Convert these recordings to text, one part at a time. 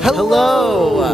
Hello!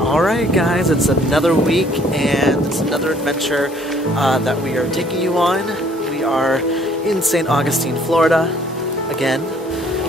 Alright, guys, it's another week and it's another adventure uh, that we are taking you on. We are in St. Augustine, Florida, again.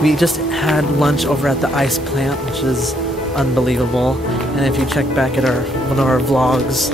We just had lunch over at the ice plant, which is unbelievable. And if you check back at our one of our vlogs,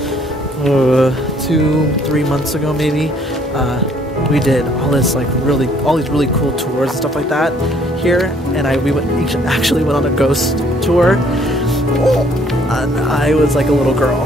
uh, two, three months ago maybe, uh, we did all this like really, all these really cool tours and stuff like that here. And I we went, actually went on a ghost tour, and I was like a little girl.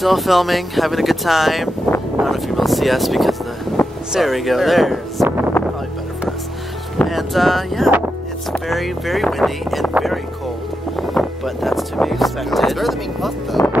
still filming, having a good time. I don't know if you will see us because the there we go. There's probably better for us. And uh, yeah, it's very very windy and very cold, but that's to be expected. It's better than being puffed though.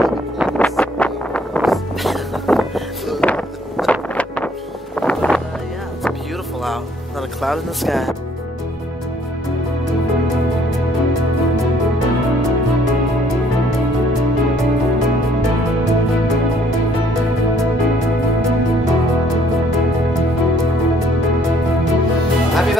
But uh, yeah, it's beautiful out. Not a cloud in the sky.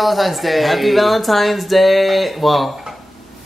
Valentine's Day. Happy Valentine's Day. Well,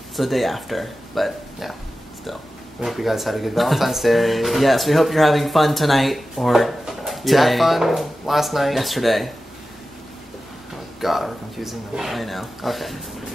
it's the day after, but Yeah. still. We hope you guys had a good Valentine's Day. Yes, we hope you're having fun tonight or You today. had fun last night. Yesterday. Oh God, we're confusing them. I know. Okay.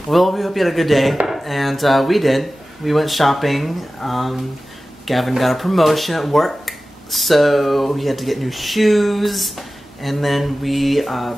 Well, we hope you had a good day, and uh, we did. We went shopping. Um, Gavin got a promotion at work, so he had to get new shoes, and then we uh,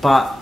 bought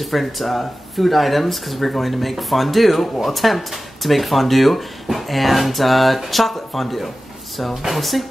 different uh, food items because we are going to make fondue, or attempt to make fondue, and uh, chocolate fondue. So we'll see.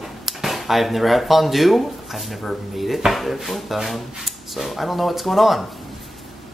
I've never had fondue. I've never made it, therefore, um, so I don't know what's going on.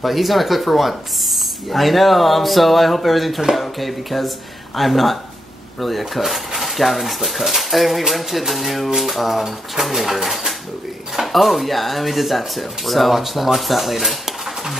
But he's gonna cook for once. I know. Um, so I hope everything turned out okay because I'm not really a cook. Gavin's the cook. And we rented the new um, Terminator movie. Oh yeah, and we did that too. We're so watch we'll watch that later.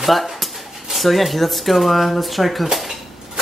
But so yeah, let's go. Uh, let's try cook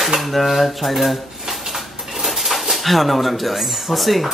and uh, try to. I don't know what I'm doing. We'll see.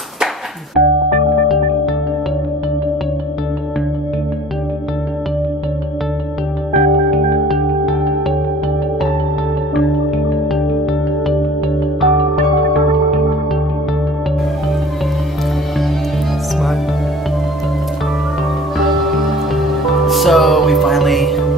So we finally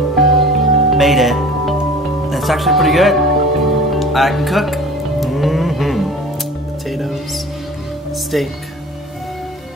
actually pretty good. I can cook. Mm-hmm. Potatoes, steak,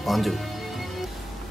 fondue.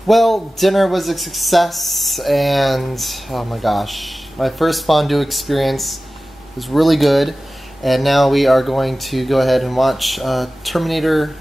Well, dinner was a success, and oh my gosh, my first fondue experience was really good. And now we are going to go ahead and watch uh, Terminator.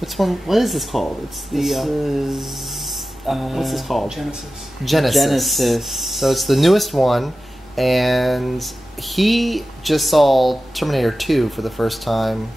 What's one? What is this called? It's the This uh, is uh, what's this called? Genisys. Genisys. Genisys. So it's the newest one, and he just saw Terminator 2 for the first time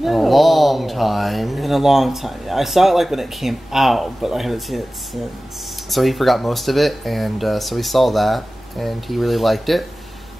in a long time. in a long time. Yeah, I saw it like when it came out, but I haven't seen it since. So he forgot most of it, and uh, so he saw that, and he really liked it.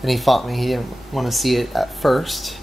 And he fought me. He didn't want to see it at first,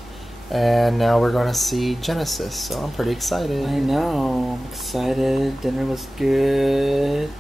and now we're going to see Genisys. So I'm pretty excited. I know. I'm excited. Dinner was good.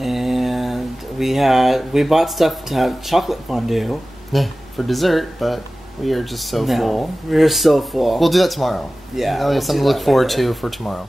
And we had we bought stuff to have chocolate fondue. For dessert, but we are just so No, full. We're so full. We'll do that tomorrow. Yeah, Now we we'll have something do to look that forward later. to for tomorrow.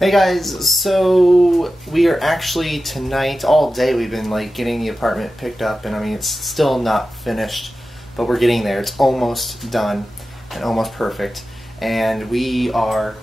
Hey guys, so we are actually tonight all day we've been like getting the apartment picked up and I mean it's still not finished, but we're getting there. It's almost done and almost perfect. And we are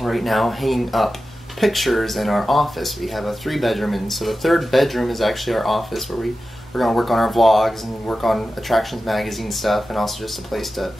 right now hanging up pictures in our office. We have a three bedroom, and so the third bedroom is actually our office where we we're gonna work on our vlogs and work on attractions magazine stuff, and also just a place to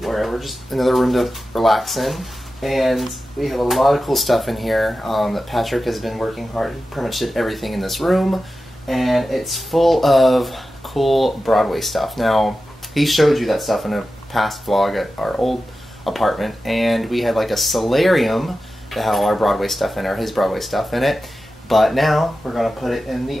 wherever, just another room to relax in. And we have a lot of cool stuff in here um, that Patrick has been working hard. He pretty much did everything in this room, and it's full of cool Broadway stuff. Now, he showed you that stuff in a past vlog at our old apartment, and we had like a solarium that had all our Broadway stuff in, or his Broadway stuff in it. But now we're gonna put it in the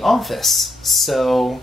office. So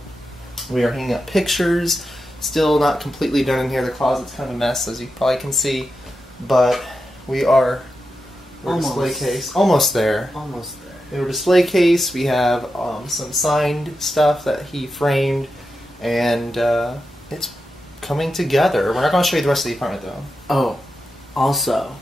we are hanging up pictures. Still not completely done in here. The closet's kind of a mess, as you probably can see. But we are display Almost. case almost there. Almost there. In our display case, we have um, some signed stuff that he framed, and uh, it's coming together. We're not going to show you the rest of the apartment though. Oh, also,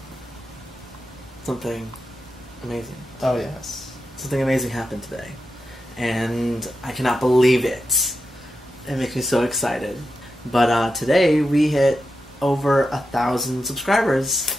something amazing. Oh yes. Something amazing happened today. And I cannot believe it. It makes me so excited. But uh, today we hit over a thousand subscribers.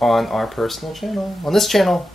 On our personal channel, on this channel.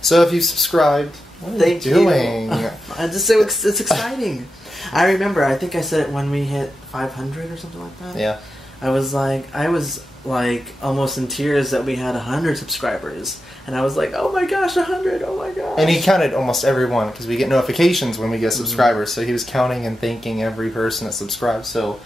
So if you've subscribed, what are Thank you doing? you. I just say it's, it's exciting. I remember, I think I said it when we hit 500 or something like that. yeah. I was like, I was like almost in tears that we had 100 subscribers. And I was like, oh my gosh, 100, oh my gosh. And he counted almost everyone because we get notifications when we get Mm-hmm. subscribers. So he was counting and thanking every person that subscribed. So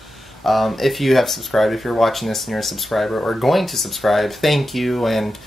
um, if you have subscribed, if you're watching this and you're a subscriber or going to subscribe, thank you. And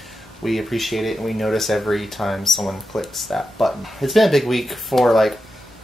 we appreciate it. And we notice every time someone clicks that button. It's been a big week for like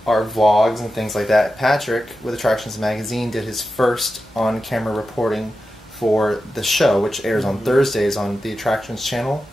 our vlogs and things like that. Patrick with Attractions Magazine did his first on camera reporting for the show, which airs on Thursdays on the Attractions channel.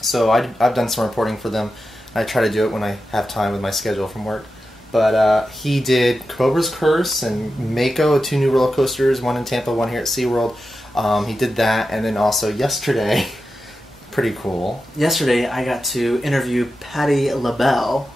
So I, I've done some reporting for them. I try to do it when I have time with my schedule from work. But uh, he did Cobra's Curse and Mako, two new roller coasters, one in Tampa, one here at SeaWorld. Um, he did that, and then also yesterday, pretty cool. Yesterday I got to interview Patti LaBelle.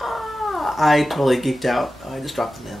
Ah, I totally geeked out. I just dropped the nail.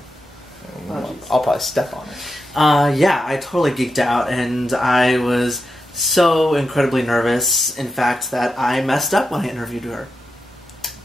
Oh. I'll probably step on it. Uh, yeah, I totally geeked out, and I was so incredibly nervous. In fact, that I messed up when I interviewed her.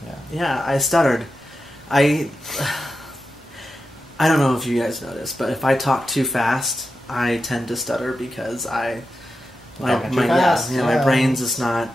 Yeah. Yeah, I stuttered. I I don't know if you guys noticed, but if I talk too fast, I tend to stutter because I my, my yeah, yeah, my brain's just not.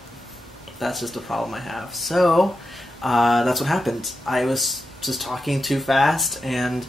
That's just a problem I have. So uh, that's what happened. I was just talking too fast and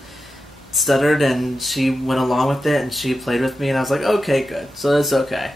stuttered, and she went along with it, and she played with me, and I was like, okay, good. So it's okay.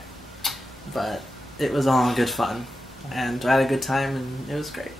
But it was all good fun, and I had a good time, and it was great.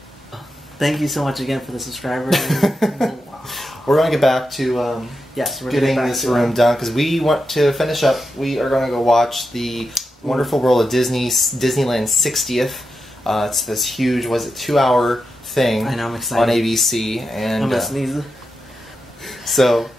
Thank you so much again for the subscribers. We're going to get back to um, Yes, we're getting back this room done because we want to finish up. We are going to go watch the Wonderful World of Disney Disneyland 60th. Uh, it's this huge, was it two hour thing I know, I'm excited. on. ABC, and I'm gonna uh, sneeze. so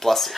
bless you.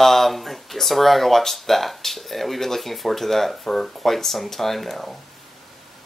Um, Thank you. So we're going to watch that. And we've been looking forward to that for quite some time now.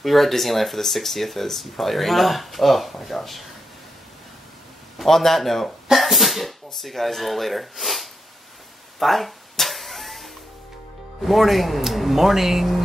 We were at Disneyland for the 60th, as you probably already know. Ah. Oh my gosh. On that note, we'll see you guys a little later. Bye. Good morning. Morning.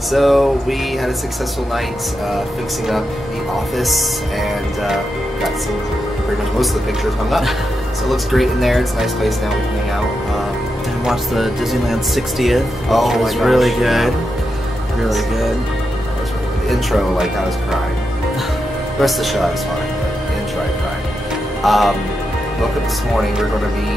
So we had a successful night uh, fixing up the office and uh, got some pretty much most of the pictures hung up. so it looks great in there. It's a nice place now we can hang out. Um, And watch the Disneyland 60th. Oh my was gosh, really yeah. good. Really good. that was really good. The intro, like I was crying. the rest of the show I was fine. The intro I cried. Um, woke up this morning. We're going to be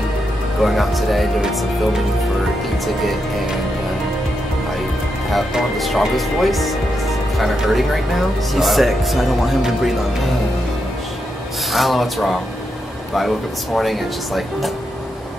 going out today doing some filming for e-ticket and um, I have not the strongest voice. It's kind of hurting right now. so He's I- sick, so I don't want him to breathe on me. I don't know what's wrong. But I woke up this morning and it's just like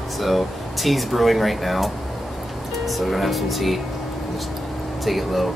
so tea's brewing right now. So we're gonna have some tea. Just take it low.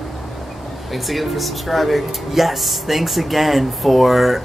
Thanks again for subscribing. Yes, thanks again for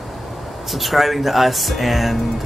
subscribing to us and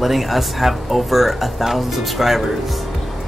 letting us have over a thousand subscribers.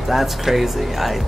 That's crazy. I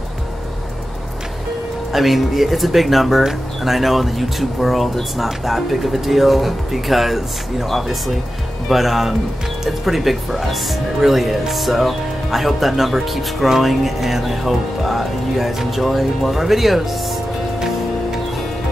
I mean, it's a big number, and I know in the YouTube world it's not that big of a deal because, you know, obviously, but um, it's pretty big for us. It really is. So I hope that number keeps growing, and I hope uh, you guys enjoy more of our videos.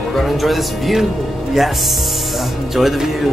We're gonna enjoy this view. Yes. Yeah. Enjoy the view.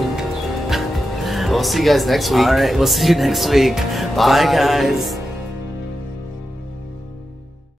We'll see you guys next week. All right. We'll see you next week. Bye Bye. guys.